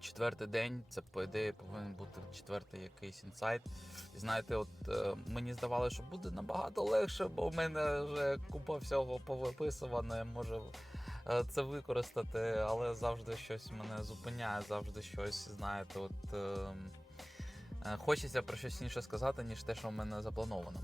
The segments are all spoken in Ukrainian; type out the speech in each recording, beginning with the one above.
Четвертий день, це по ідеї повинен бути четвертий якийсь інсайт. І знаєте, от е, мені здавалося, що буде набагато легше, бо в мене вже купа всього повиписувано, я можу е, це використати, але завжди щось мене зупиняє, завжди щось, знаєте, от. Е, е, Хочеться про щось інше сказати, ніж те, що в мене заплановано.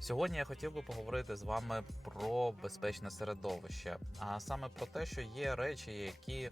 Сьогодні я хотів би поговорити з вами про безпечне середовище, а саме про те, що є речі, які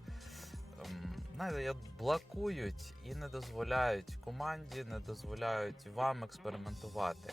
знаєте, як блокують і не дозволяють команді, не дозволяють вам експериментувати.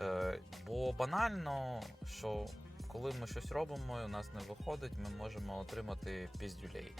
Е, бо банально, що коли ми щось робимо, і у нас не виходить, ми можемо отримати піздюлей.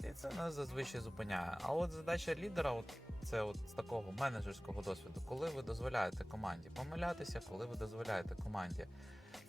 І це нас зазвичай зупиняє. А от задача лідера, от це от з такого менеджерського досвіду, коли ви дозволяєте команді помилятися, коли ви дозволяєте команді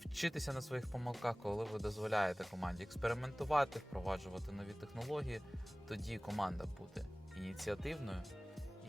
вчитися на своїх помилках, коли ви дозволяєте команді експериментувати, впроваджувати нові технології, тоді команда буде ініціативною,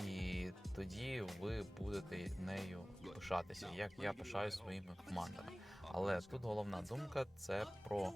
і тоді ви будете нею пишатися, як я пишаюсь своїми командами. Але тут головна думка це про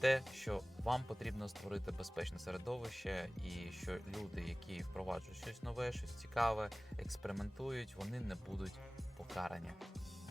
те, що вам потрібно створити безпечне середовище, і що люди, які впроваджують щось нове, щось цікаве, експериментують, вони не будуть покарані.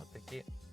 От такі справи.